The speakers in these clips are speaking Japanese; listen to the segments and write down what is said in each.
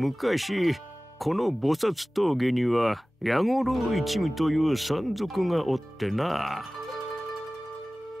昔この菩薩峠には八五郎一味という山賊がおってな。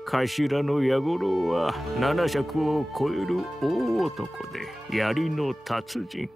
頭の八五郎は七尺を超える大男で槍の達人。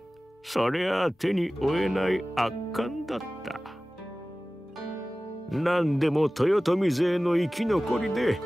そりゃ手に負えない圧巻だった。何でも豊臣勢の生き残りで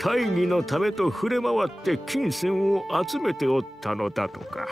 大義のためと触れ回って金銭を集めておったのだとか。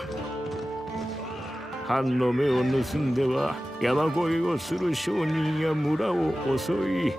藩の目を盗んでは山越えをする商人や村を襲い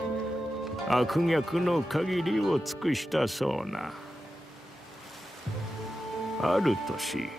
悪逆の限りを尽くしたそうな。ある年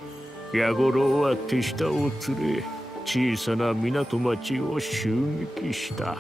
弥五郎は手下を連れ小さな港町を襲撃した。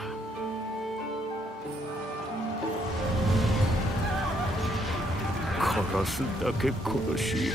殺すだけ殺し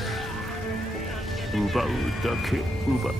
奪うだけ奪っ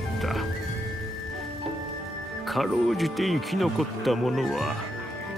た。かろうじて生き残った者は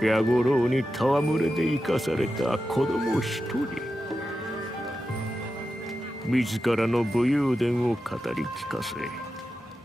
矢五郎に戯れで生かされた子供一人。自らの武勇伝を語り聞かせ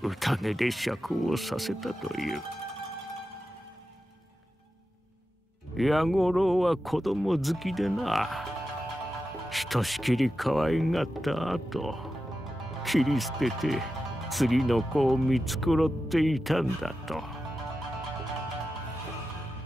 宴で釈をさせたという。矢五郎は子供好きでな。ひとしきり可愛がった後切り捨てて次の子を見繕っていたんだと。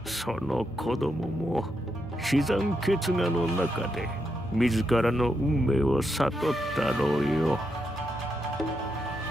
その子供も死産血牙の中で自らの運命を悟ったろうよ。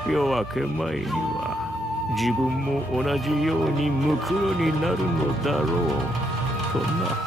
夜明け前には自分も同じように無黒になるのだろう。とな。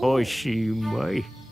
おしまい。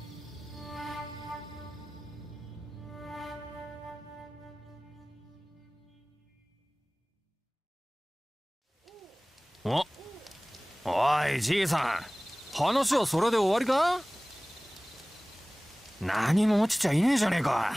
いじいさん。話はそれで終わりか？何も落ちちゃいねえじゃねえか。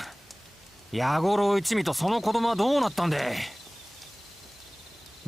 矢五郎一味とその子供はどうなったんで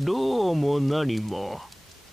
どうも何も。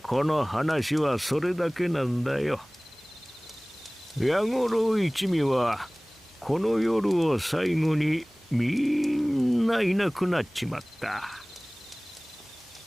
この話はそれだけなんだよ。矢五郎一味はこの夜を最後にみんないなくなっちまった。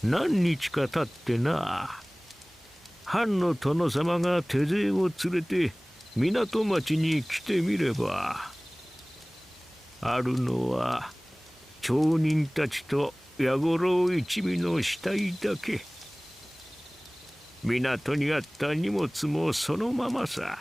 何日か経ってな。藩の殿様が手勢を連れて港町に来てみればあるのは町人たちと矢五郎一味の死体だけ。港にあった荷物もそのままさ。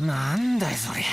なんだいそりゃ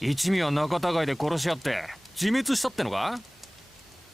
一味は仲違いで殺し合って自滅したってのか？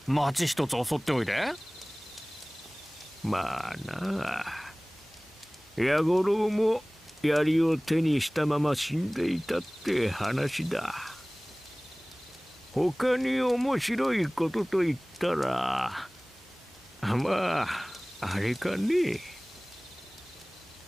町一つ襲っておいで。まあな。矢五郎も槍を手にしたまま死んでいたって話だ。他に面白いことと言ったらまああれかね。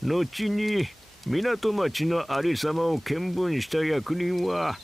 後に港町のありさまを見聞した役人は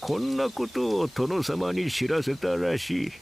こんなことを殿様に知らせたらしい。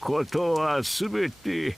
ことは全て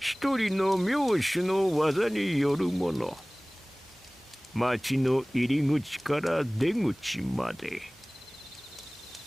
一人の名手の技によるもの。町の入り口から出口まで。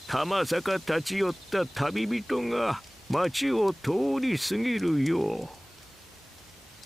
玉坂立ち寄った旅人が町を通り過ぎるよ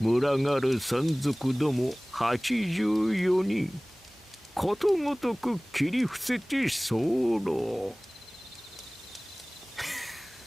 う。群がる山賊ども84人。ことごとく切り伏せて候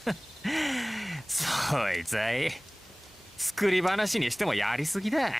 そいつはい。作り話にしてもやりすぎだ。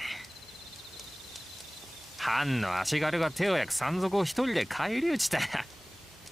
藩の足軽が手を焼く山賊を一人で返り討ちた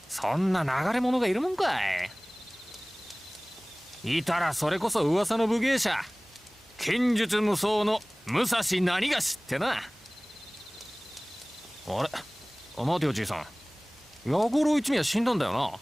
そんな流れ者がいるもんかい。いたらそれこそ噂の武芸者剣術無双の武蔵何が知ってな。あれ待てよじいさん。八五郎一味は死んだんだよ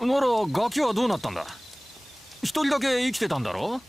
な。ならガキはどうなったんだ？一人だけ生きてたんだろ？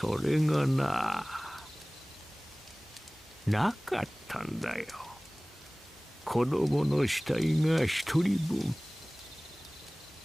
それがななかったんだよ。子供の死体が一人分。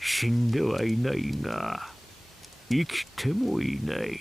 死んではいないが生きてもいない。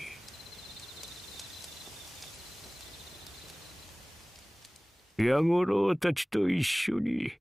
矢五郎たちと一緒に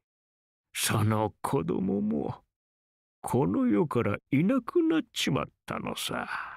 その子供もこの世からいなくなっちまったのさ。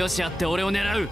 よしあって俺を狙う。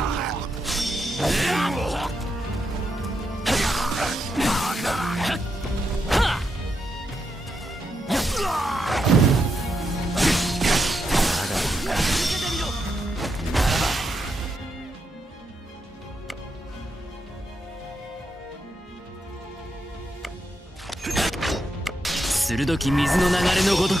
鋭き水の流れのごとく。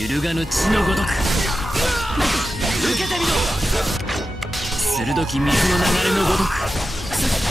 揺るがぬ地のごとく。受けてみろ鋭き水の流れのごとく。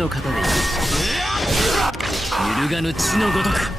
の方で揺るがぬ地のごとく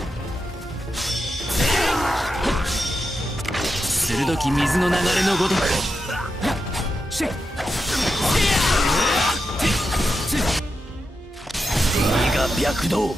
鋭き水の流れのごとく身が脈動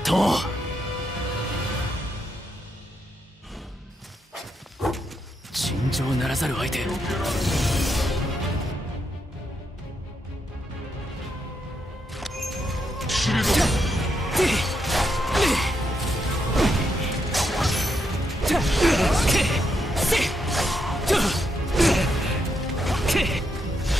と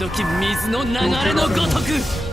時水の流れのごとく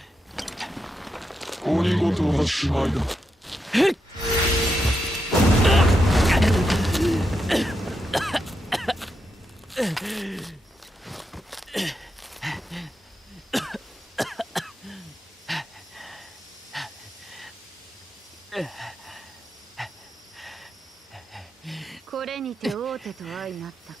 これにて王手と相なったか。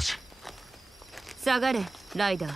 主。下がれライダー。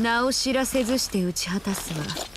名を知らせずして打ち果たすは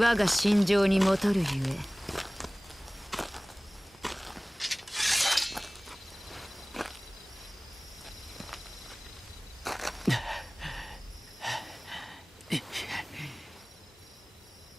我が心情にもとるゆえ。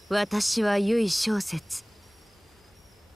私は唯小説。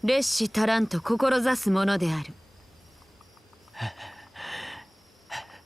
烈士足らんと志すものである。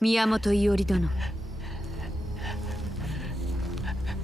宮本伊織殿。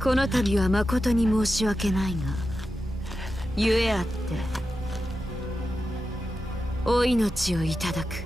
この度は誠に申し訳ないがゆえあってお命をいただく。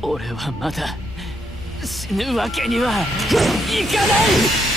俺はまだ死ぬわけにはいかない！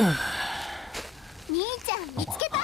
兄ちゃん見つけた。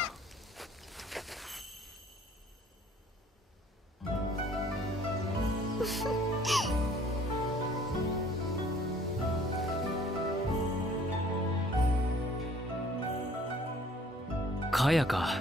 かやか。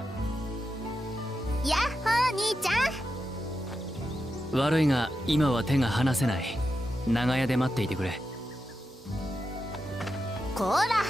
やっほー兄ちゃん。悪いが今は手が離せない。長屋で待っていてくれ。こら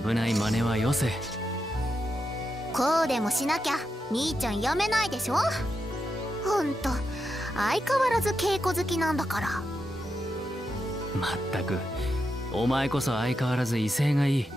危ない真似はよせ。こうでもしなきゃ兄ちゃんやめないでしょ？ほんと相変わらず稽古好きなんだから。まったくお前こそ相変わらず威勢がいい。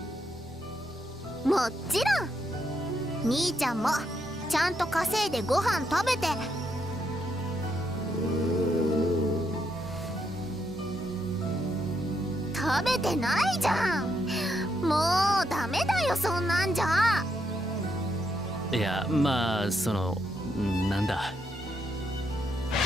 もちろん。兄ちゃんもちゃんと稼いでご飯食べて。食べてないじゃんもうダメだよそんなんじゃ。いやまあそのなんだ？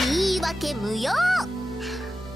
言い訳無用。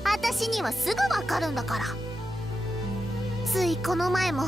私にはすぐわかるんだから。ついこの前も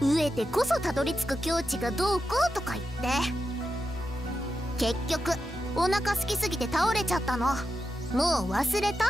飢えてこそたどり着く境地がどうこうとか言って。結局お腹空きすぎて倒れちゃったの。もう忘れた？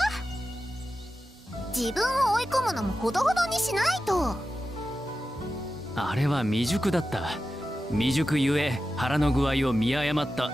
自分を追い込むのもほどほどにしないとあれは未熟だった。未熟ゆえ腹の具合を見誤った。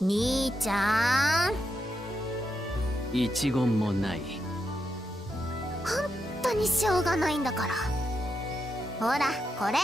兄ちゃん。一言もない。本当にしょうがないんだから。ほらこれ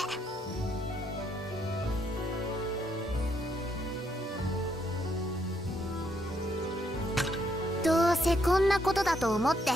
せこんなことだと思って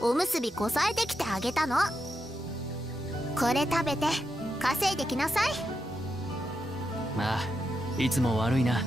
おむすびこさえてきてあげたの。これ食べて稼いできなさい。まあいつも悪いな。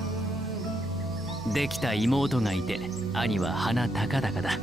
できた妹がいて兄は鼻高々だ。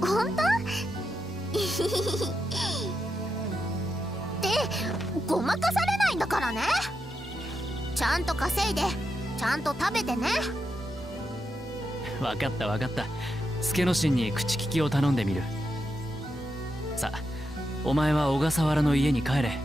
本当？でごまかされないんだからね。ちゃんと稼いでちゃんと食べてね分かった分かった。助之進に口利きを頼んでみる。さお前は小笠原の家に帰れ。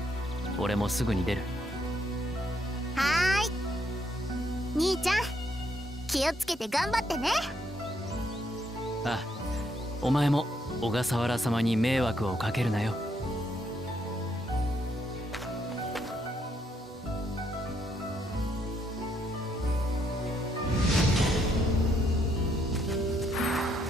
俺もすぐに出る。はーい。兄ちゃん気をつけて頑張ってね。あお前も小笠原様に迷惑をかけるなよ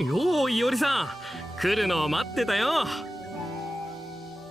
よういおりさん。来るのを待ってたよ。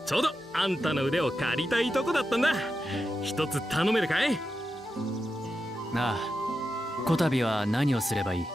ちょうどあんたの腕を借りたいとこだったんだ。一つ頼めるかい？なあこたびは何をすればいい？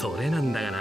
それなんだがな。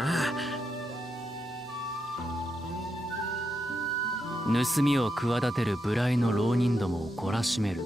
盗みを企てる無頼の浪人どもを懲らしめる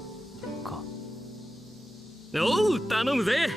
か。おう頼むぜ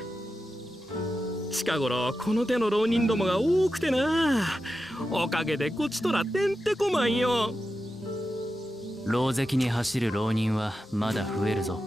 近頃この手の浪人どもが多くてな。おかげでこちとらてんてこまんよ。狼藉に走る浪人はまだ増えるぞ。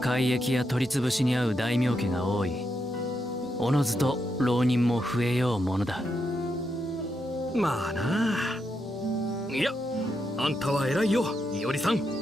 改易や取り潰しに遭う大名家が多い。おのずと浪人も増えようものだ。まあな。いやあんたは偉いよいおりさん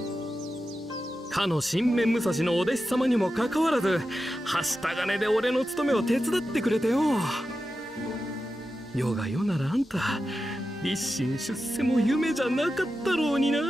かの新面武蔵のお弟子様にもかかわらずはした金で俺の務めを手伝ってくれてよ。世が世ならあんた立身出世も夢じゃなかったろうにな。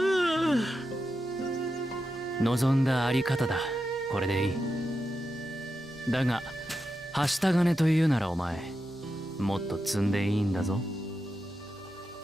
望んだあり方だ。これでいい。だがはした金というならお前もっと積んでいいんだぞ。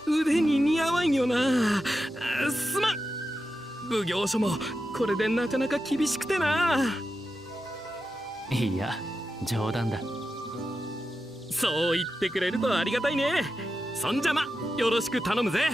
腕に似合わんよな。あすまん奉行所もこれでなかなか厳しくてな。いや冗談だ。そう言ってくれるとありがたいね。そんじゃまよろしく頼むぜ。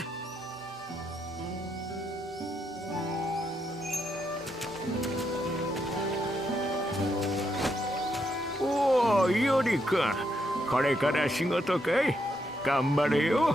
おおよりくん。これから仕事かい？頑張れよ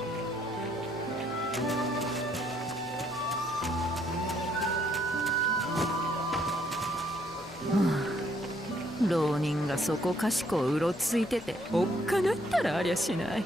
がそこかしこうろついてておっかなったらありゃしない。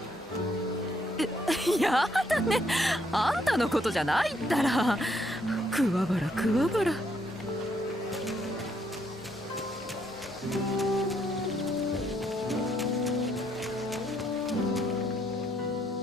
え やだね。あんたのことじゃないったら。桑原桑原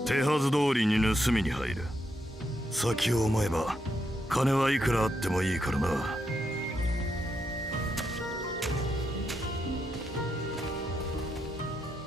手はず通りに盗みに入る。先を思えば金はいくらあってもいいからな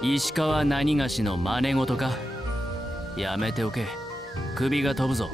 石川何がしの真似事か？やめておけ。首が飛ぶぞ。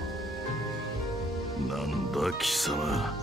なんだ貴様。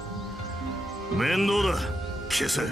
面倒だ。消せ。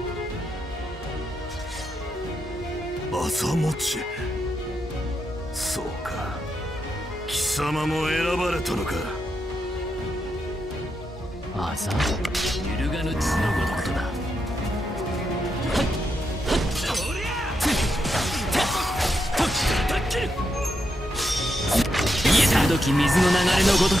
き水の流れのごとく。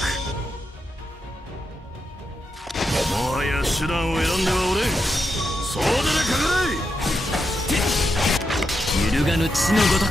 もはや手段を選んではおれん。そうでなかか揺るがぬ血のごとく。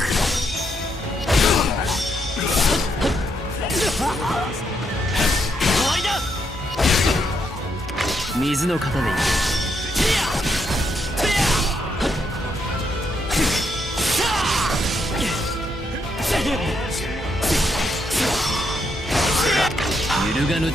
水の型でいく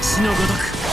揺るがぬ血のごとく。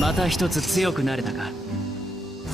また一つ強くなれたか。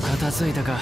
片付いたか。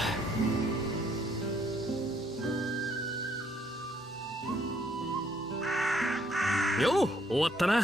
よう終わったな。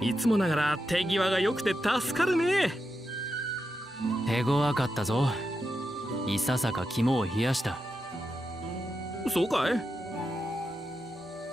いつもながら手際が良くて助かるね。手強かったぞ。いささか肝を冷やした。そうかい？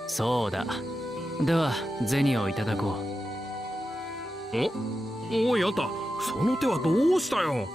そうだ。では銭をいただこお？おいあんた。その手はどうしたよ？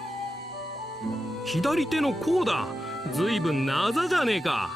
左手の甲だ。ずいぶんなざじゃねえか。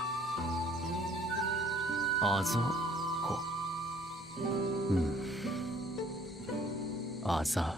あざこ。うん。あざ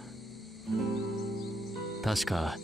確か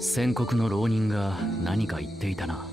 宣告の浪人が何か言っていたな。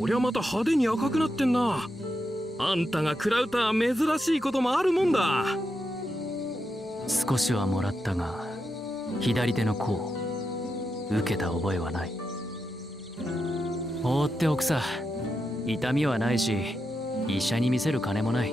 こりゃまた派手に赤くなってんな。あんたが食らうた珍しいこともあるもんだ。少しはもらったが左手の甲受けた覚えはない。放っておくさ。痛みはないし医者に見せる金もない。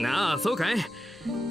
なあそうかい。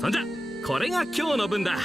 そんじゃこれが今日の分だ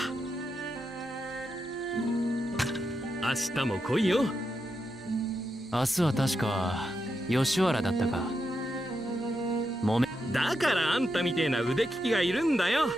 明日も来いよ。明日は確か吉原だったか。もめ。だからあんたみてえな腕利きがいるんだよ。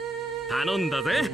頼んだぜ。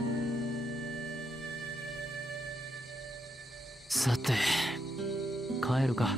さて帰るか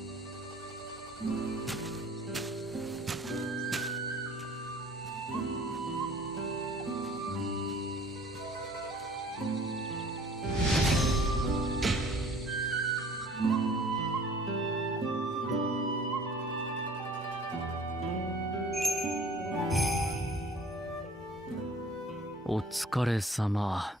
疲れ様。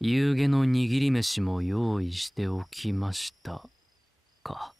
夕げの握り飯も用意しておきましたか。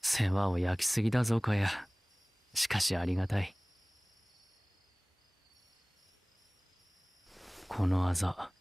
世話を焼きすぎだぞかや。しかしありがたい。このあざ。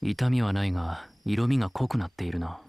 痛みはないが色味が濃くなっているな。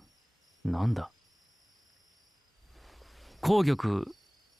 なんだ。紅玉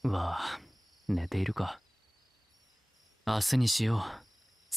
は寝ているか。明日にしよう。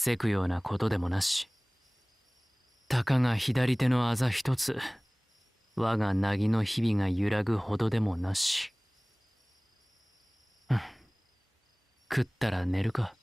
せくようなことでもなし。たかが左手のあざ一つ我が凪の日々が揺らぐほどでもなし。食ったら寝るか。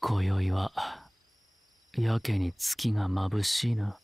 今宵はやけに月が眩しいな。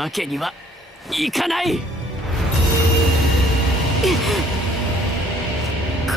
わけにはいかない。こ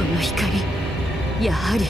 の光やはり。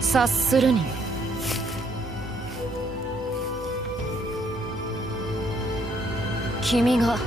察するに。君が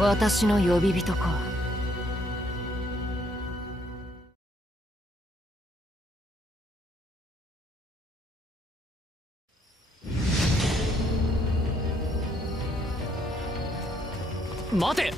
私の呼び人か。待て。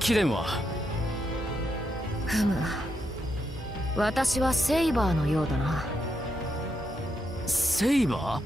貴殿は。ふむ。私はセイバーのようだな。セイバ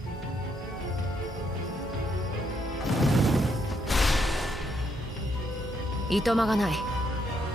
いとまがない。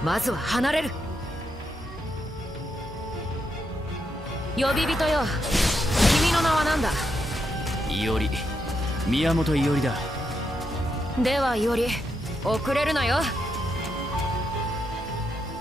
まずは離れる。呼び人よ。君の名は何だ？ーいおり宮本いおりだ。ではいおり遅れるなよ。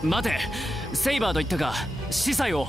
待て。セイバーと言ったか。司祭を。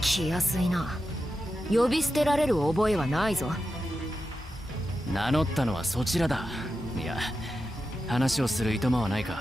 気安いな。呼び捨てられる覚えはないぞ名乗ったのはそちらだ。いや話をするいとまはないか。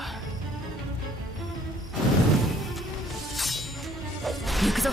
行くぞ。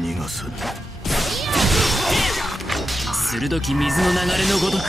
逃がさぬ鋭き水の流れのごとく。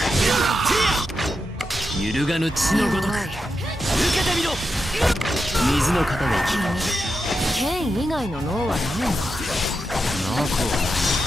揺るがぬ血のごとく。受けてみろ。水の型で剣以外の脳は何だなくは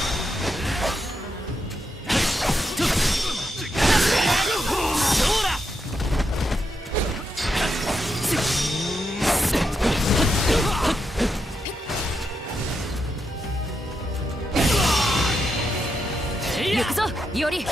り。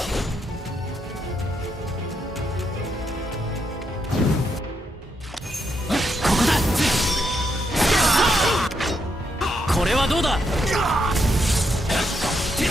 これはどうだ？お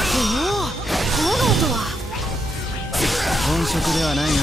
おこの音は。本職ではないがな。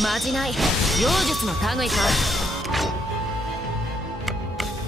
まじない。妖術の類か。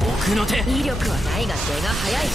奥の手。威力はないが出が早い。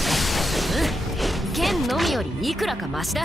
うん剣のみよりいくらかマシだ。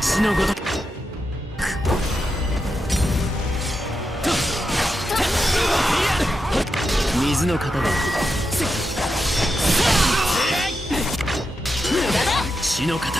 揺るがぬ血のごと。く水の型だ血の型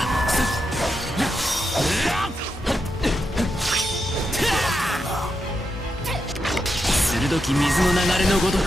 鋭き水の流れのごとく。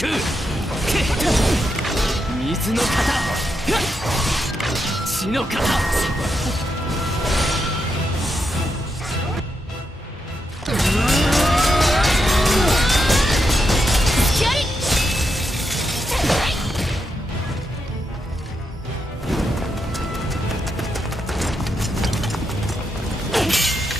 く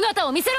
姿を見せろ。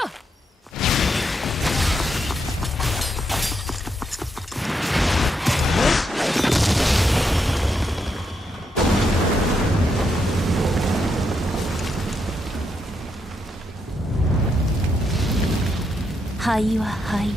灰は灰。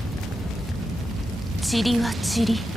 塵は塵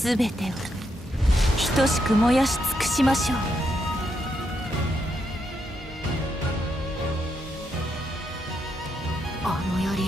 すべてを等しく燃やし尽くしましょう。あの槍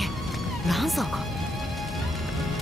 ランサーか？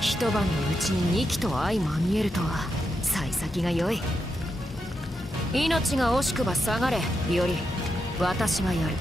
一晩のうちに二機と相まみえるとは幸先が良い。命が惜しくば下がれより私がやる。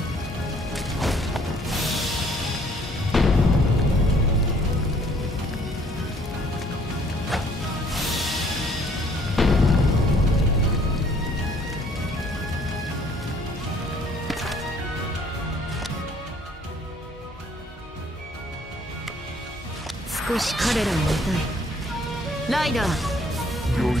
少し彼らを見たい。ライダー。よい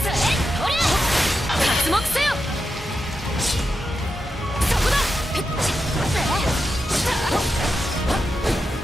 それとりゃ活目せよそこだ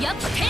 やっや。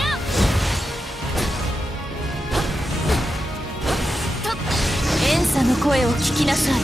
エンサの声を聞きなさい。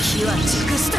火は熟した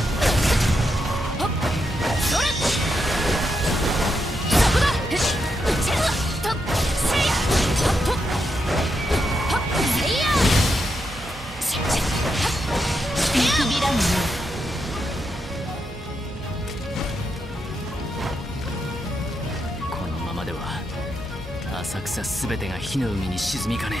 べてが火の海に沈みかねえ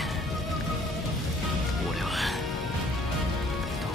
俺は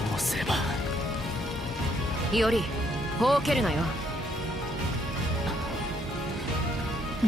どうすれば。よりほうけるなよ。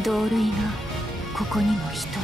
同類がここにも一人。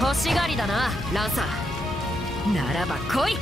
欲しがりだなランサー。ならば来い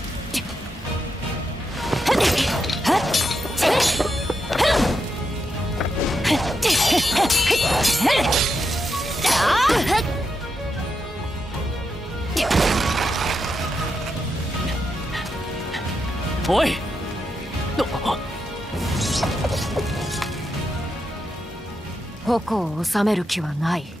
収める気はない。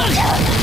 Oh, no, no, no.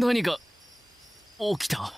何が起きた？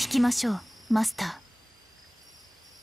引きましょうマスター。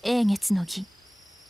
英月の儀。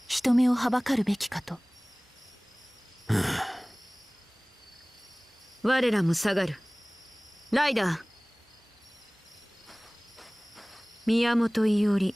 人目をはばかるべきかと。我らも下がる。ライダー。宮本伊織。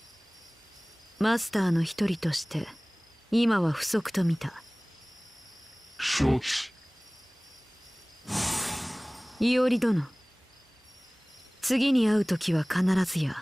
マスターの一人として今は不足と見た。承知伊織殿。次に会う時は必ずや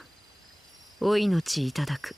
お命いただく。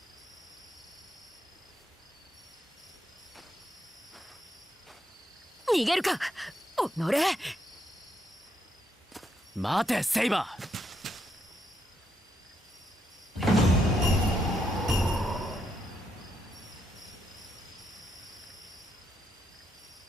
逃げるかおのれ。待てセイバ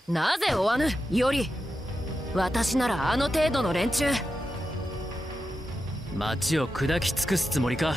なぜ追わぬ？より私ならあの程度の連中。ー町を砕き尽くすつもりか？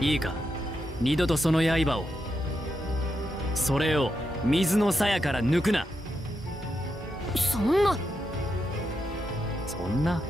いいか？二度とその刃を。それを水の鞘から抜くな。そんな。そんな？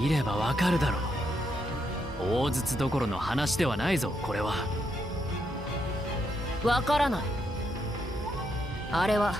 見ればわかるだろう。大筒どころの話ではないぞこれは。わからない。あれは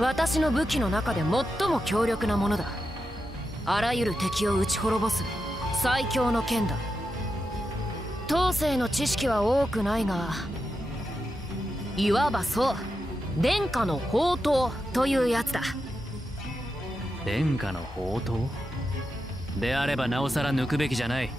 私の武器の中で最も強力なものだ。あらゆる敵を撃ち滅ぼす。最強の剣だ。当世の知識は多くないがいわばそう。殿下の宝刀というやつだ。殿下の宝刀？であればなおさら抜くべきじゃない。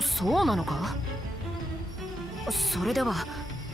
そうなのか？それでは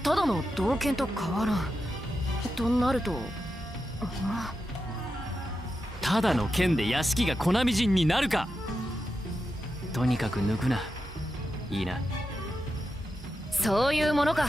ただの刀剣と変わらんとなると。ただの剣で屋敷が粉みじんになるか。とにかく抜くな。いいな。そういうものか。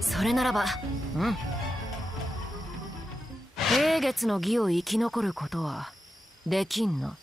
それならば。うん。英月の義を生き残ることはできんな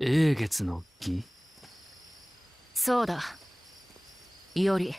英月の義そうだ。いおり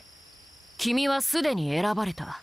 君はすでに選ばれた。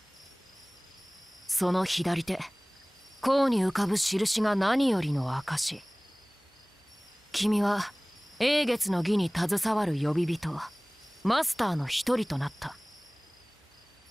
その左手甲に浮かぶ印が何よりの証君は英月の義に携わる呼び人マスターの一人となった。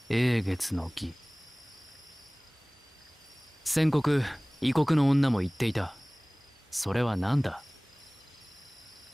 英月の義宣国異国の女も言っていた。それは何だ？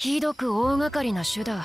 ひどく大掛かりな種だ。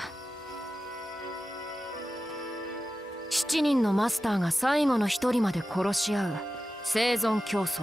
7人のマスターが最後の1人まで殺し合う。生存競争。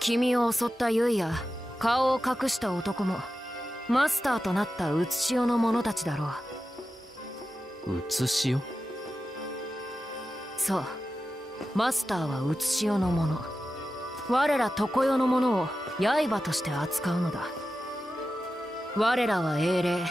君を襲ったユイや顔を隠した男もマスターとなったうつしおの者たちだろう。うつしおそう。マスターはうつしおの者。我ら常世の者を刃として扱うのだ我らは英霊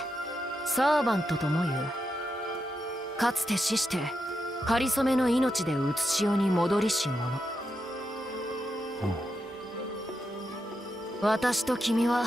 サーバントとも言う。かつて死してかりそめの命でうつしおに戻りし者。私と君は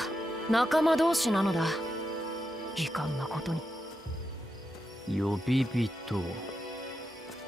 仲間同士なのだ。遺憾なことに。呼び人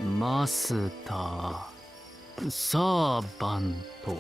マスターサーバント。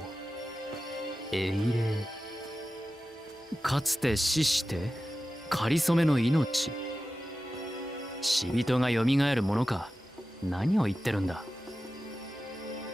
エイレかつて死してかりそめの命。死人が蘇るものか。何を言ってるんだ。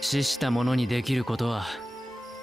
死した者にできることは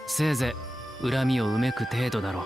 せいぜい恨みをうめく程度だろう。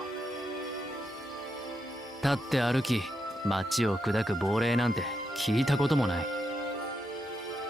立って歩き街を砕く亡霊なんて聞いたこともない。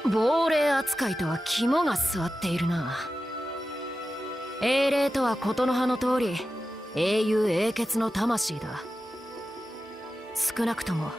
亡霊扱いとは肝が据わっているな。英霊とは事の葉の通り英雄英傑の魂だ。少なくとも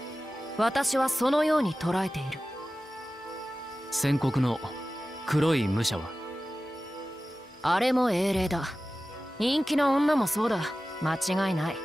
私はそのように捉えている。宣告の黒い武者は？あれも英霊だ。人気の女もそうだ。間違いない。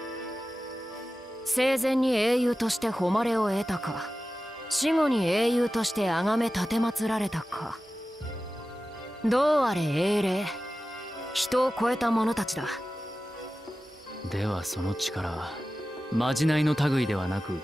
生前に英雄として誉れを得たか。死後に英雄として崇め奉られたか。どうあれ英霊？人を超えた者たちだではその力まじないの類ではなく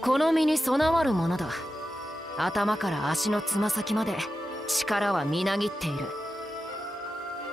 この身に備わるものだ。頭から足のつま先まで力はみなぎっている。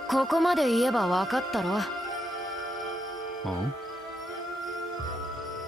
ここまで言えば分かったろ。ん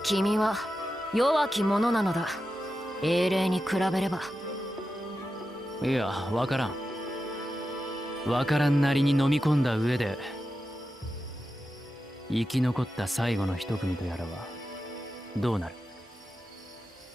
君は弱き者なのだ。英霊に比べれば。いやわからん。わからんなりに飲み込んだ上で生き残った最後の一組とやらはどうなる？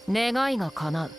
願いが叶う。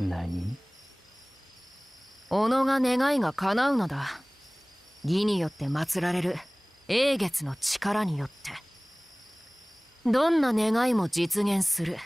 何？己が願いが叶うのだ。義によって祀られる。英月の力によって。どんな願いも実現する。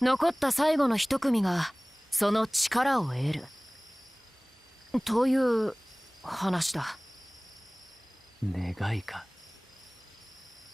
残った最後の一組がその力を得る。という話だ。願いか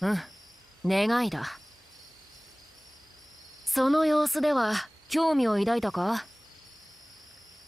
うん。願いだ。その様子では興味を抱いたか？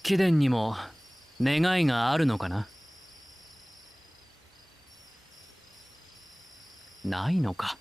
貴殿にも願いがあるのかな？ないのか？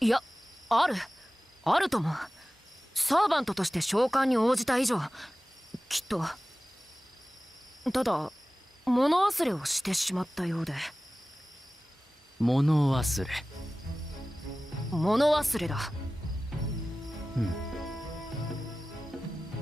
いやある。あるとも。サーバントとして召喚に応じた以上きっと。ただ物忘れをしてしまったようで物忘れ。物忘れだ。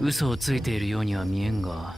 嘘をついているようには見えんが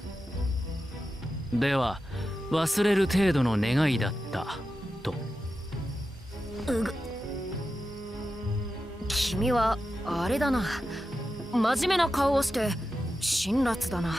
では忘れる程度の願いだったと。うぐ。君はあれだな。真面目な顔をして辛辣だな。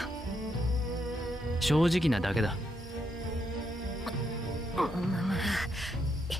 正直なだけだ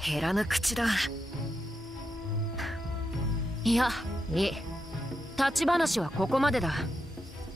減らぬ口だ。いやいい。立ち話はここまでだ。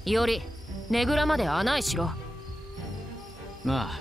よりねぐらまで案内しろ。ああ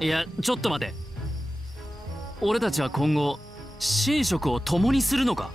いやちょっと待て。俺たちは今後寝食を共にするのか？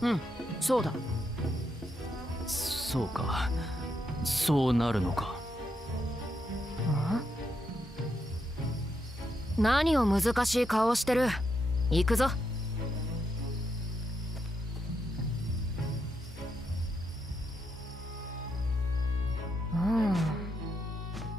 うんそうだ。そうか。そうなるのか何を難しい顔してる？行くぞ。うん。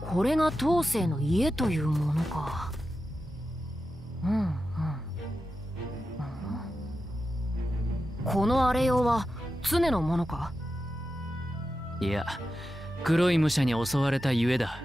これが当世の家というものか。うんうん。うん。このあれ用は常のものか？いや黒い武者に襲われたゆえだ。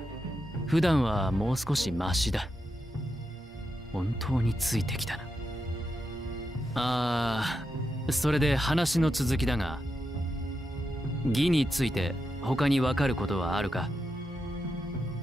普段はもう少しマシだ。本当についてきたな。あーそれで話の続きだが義について他に分かることはあるか？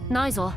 ないぞ。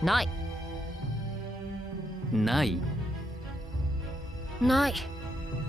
ない。ない？ない。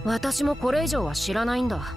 私もこれ以上は知らないんだ。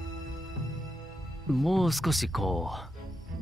もう少しこ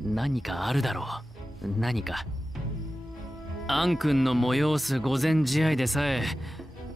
う何かあるだろう。何かアン君の催す御前試合でさえ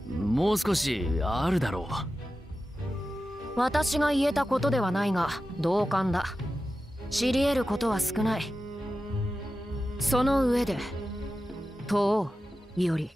もう少しあるだろ私が言えたことではないが同感だ?知り得ることは少ない。その上でといおり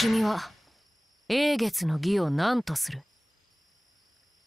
君は英月の義を何とする。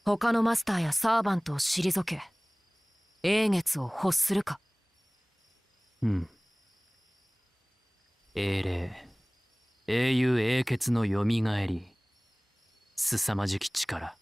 他のマスターやサーバントを退け。英月を欲するか。ううん英霊。英雄英傑のよみがえり。凄まじき力。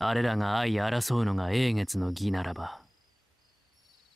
あれらが相争うのが英月の義ならば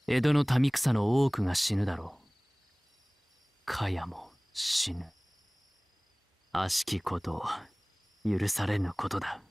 江戸の民草の多くが死ぬだろう。かやも死ぬ。悪しきことを許されぬことだ。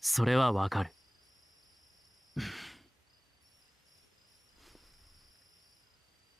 それはわかる。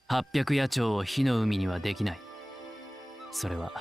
八百野鳥を火の海にはできない。それは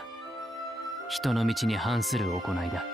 人の道に反する行いだ。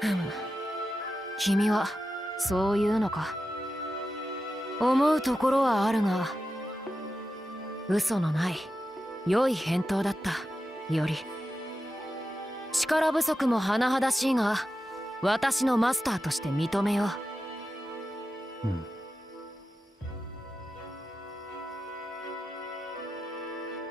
ふむ君はそういうのか？思うところはあるが嘘のない良い返答だったより。力不足も甚だしいが私のマスターとして認めよう。うん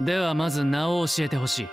ではまず名を教えてほしい。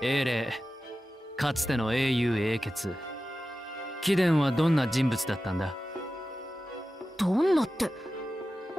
英霊かつての英雄英傑。貴殿はどんな人物だったんだ？どんなって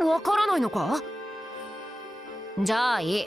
わからないのか？じゃあいい。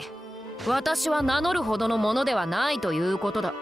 私は名乗るほどのものではないということだ。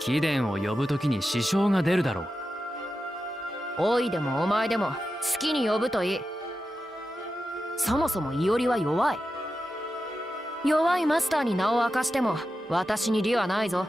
貴殿を呼ぶ時に支障が出るだろう。おいでもお前でも好きに呼ぶといい。そもそもイオリは弱い弱いマスターに名を明かしても私に利はないぞ。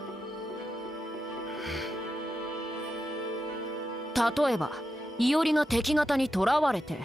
例えばイオリが敵方に囚われて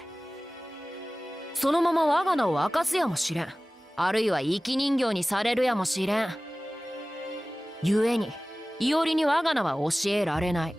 そのまま我が名を明かすやもしれん。あるいは生き人形にされるやもしれん。故にイオリに我が名は教えられない。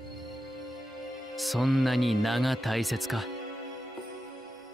そんなに名が大切か？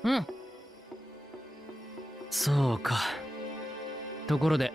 うん。そうかところで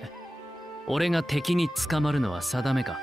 俺が敵に捕まるのは定めか？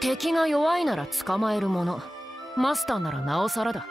敵が弱いなら捕まえるもの。マスターならなおさらだ。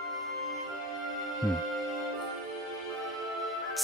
うん。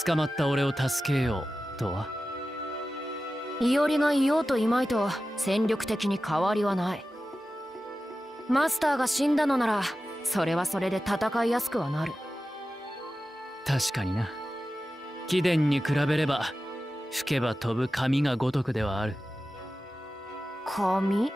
捕まった俺を助けようとは？イオリがいようといまいと戦力的に変わりはない。マスターが死んだのならそれはそれで戦いやすくはなる。確かにな。貴殿に比べれば吹けば飛ぶ神が如くではある。神？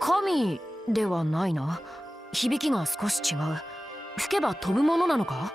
神ではないな。響きが少し違う。吹けば飛ぶものなのか？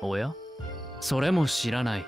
おや？それも知らない。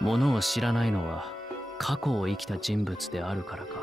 ものを知らないのは過去を生きた人物であるからか。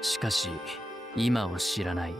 しかし今を知らない。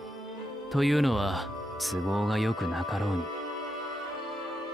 というのは都合がよくなかろうに。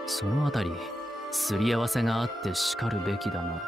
そのあたりすり合わせがあってしかるべきだな。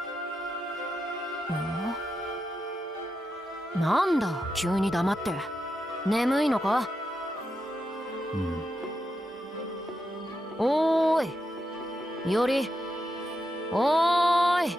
なんだ急に黙って。眠いのか？うん。おーい。より。おーい。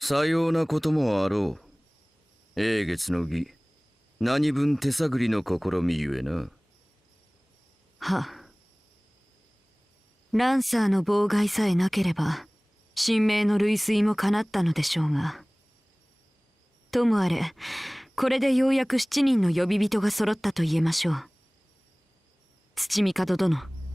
さようなこともあろう英月の儀。何分手探りの試みゆえな。は。ランサーの妨害さえなければ神明の類推も叶ったのでしょうが。ともあれこれでようやく7人の呼び人が揃ったと言えましょう。土帝殿。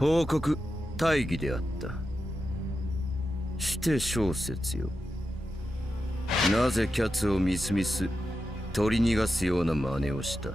報告大義であった。して小説よなぜキャツをみすみす取り逃がすような真似をした？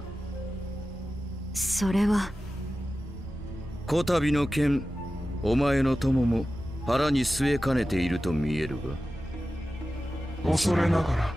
それは。こたびの剣お前の友も腹に据えかねていると見えるが。恐れながら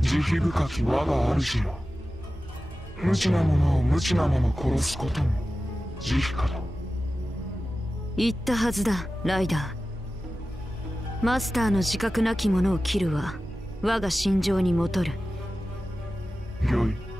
慈悲深き我が主よ無知な者を無知なまま殺すことも慈悲かと言ったはずだライダーマスターの自覚なき者を切るは我が心情にもとる。よい。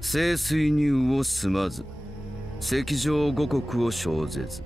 清水入を済まず石上五国を生ぜず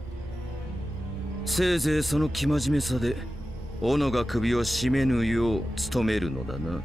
せいぜいその生真面目さで斧が首を絞めぬよう努めるのだな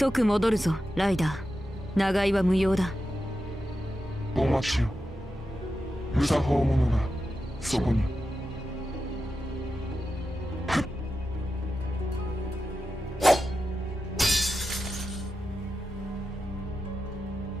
徳戻るぞライダー。長居は無用だ。お待ちよ。無作法者がそこに。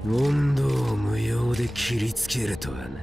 問答を無用で切りつけるとはな。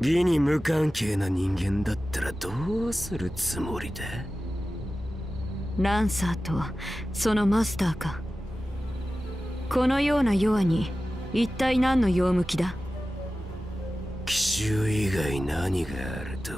義に無関係な人間だったらどうするつもりだ？ランサーとそのマスターか。このような弱に一体何の用向きだ？奇襲以外何があると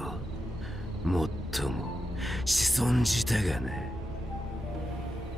もっとも子孫自体がね。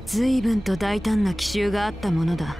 随分と大胆な奇襲があったものだ。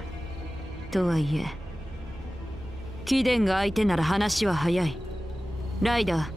とはいえ貴殿が相手なら話は早い。ライダ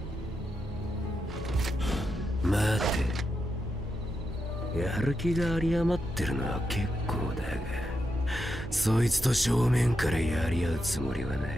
ー。待てやる気が有り余ってるのは結構だがそいつと正面からやり合うつもりはない。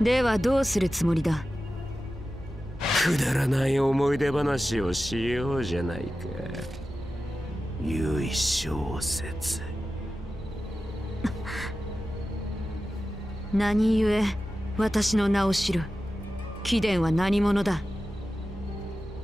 ではどうするつもりだ？くだらない思い出話をしようじゃないか。唯小説。何故私の名を知る。貴殿は何者だ？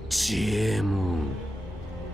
知恵も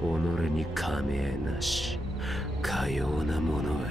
己に加盟なしかようなものは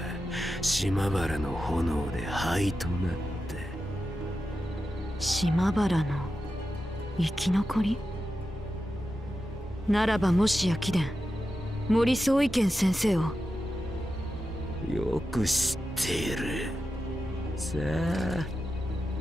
島原の炎で灰となって。島原の生き残り？ならばもしや貴殿森総意見先生を。よく知っている。さあ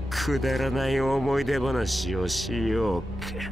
くだらない思い出話をしようか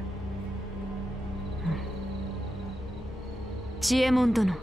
知恵門殿。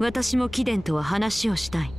私も貴殿とは話をしたい。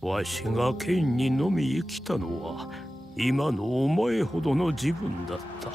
わしが剣にのみ生きたのは今のお前ほどの自分だった。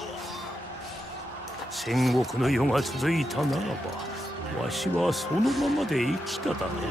戦国の世が続いたならばわしはそのままで生きただろう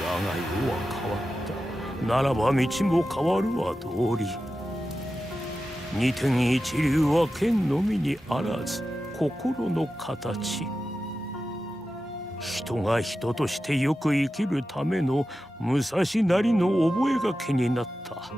だが世は変わった。ならば道も変わるは道理。二天一流は剣のみにあらず心の形。人が人としてよく生きるための武蔵なりの覚え書になった。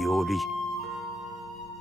いおり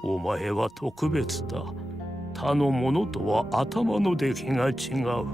お前は特別だ。他の者とは頭の出来が違う。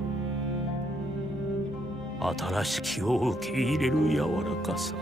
新しきを受け入れる柔らかさ。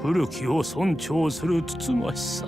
古きを尊重するつつましさ。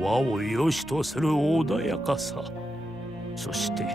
和を良しとする穏やかさ。そして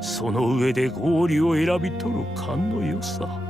その上で合理を選び取る勘の良さ。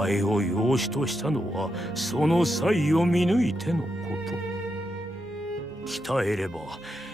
前を養子としたのはその才を見抜いてのこと。鍛えれば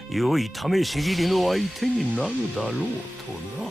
良い試し切りの相手になるだろうとな。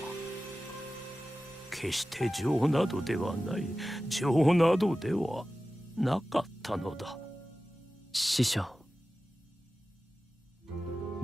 決して情などではない。情などではなかったのだ。師匠。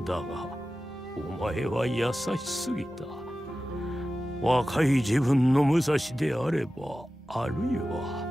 だがお前は優しすぎた。若い自分の武蔵であればあるいは。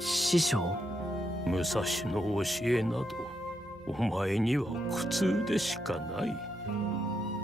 師匠？武蔵の教えなどお前には苦痛でしかない。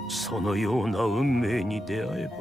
そのような運命に出会えば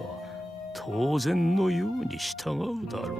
当然のように従うだろう。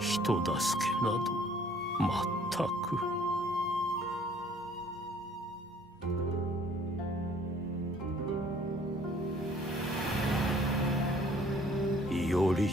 人助けなど全くり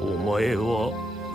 お前は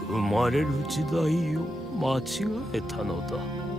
生まれる時代を間違えたのだ。